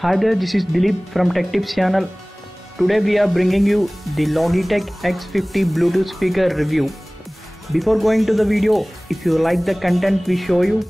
Hi there, this is Dilip from Tech Tips channel. Today we are bringing you the Logitech X50 Bluetooth speaker review. Before going to the video, if you like the content we show you,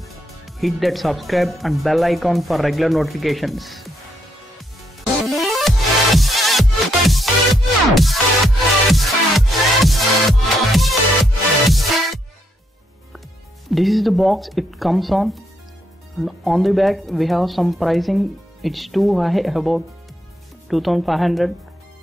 hit that subscribe and bell icon for regular notifications. This is the box it comes on. On the back we have some pricing. It's too high about 2500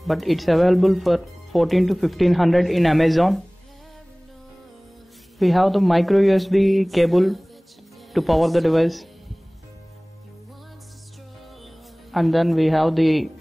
but it's available for 14 to 1500 in Amazon. We have the micro USB cable to power the device. And then we have the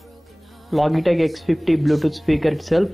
Logitech X50 Bluetooth speaker itself.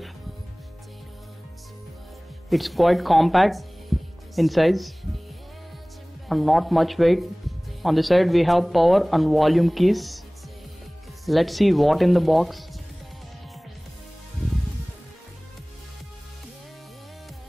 It's quite compact in size and not much weight. On the side we have power and volume keys. Let's see what in the box.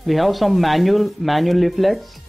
We have some manual manual leaflets.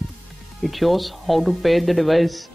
It shows how to pair the device.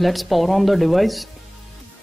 Let's power on the device.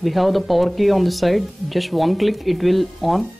We have the power key on the side. Just one click it will on.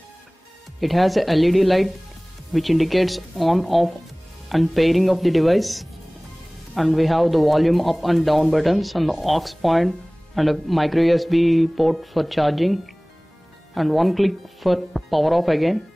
It has a led light which indicates on off and pairing of the device. And we have the volume up and down buttons and the aux point and a micro USB port for charging. And one click for power off again.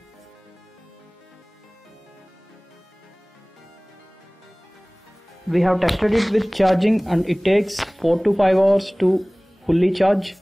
We have tested it with charging and it takes 4 to 5 hours to fully charge.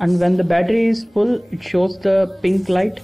And when the battery is full it shows the pink light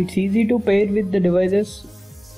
It's easy to pair with the devices.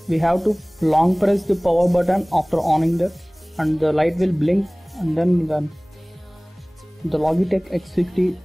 We have to long press the power button after owning the and the light will blink and then the, Logitech X50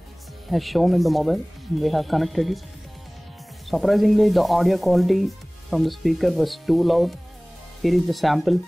has shown in the mobile we have connected it. Surprisingly the audio quality from the speaker was too loud. Here is the sample.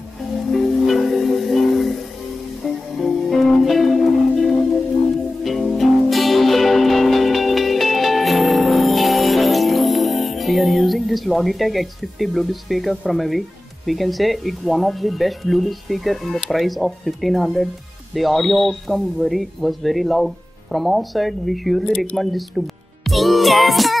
we are using this Logitech X50 Bluetooth speaker from Avik. We can say it one of the best Bluetooth speaker in the price of 1500. The audio outcome very was very loud. From our side, we surely recommend this to. Fingers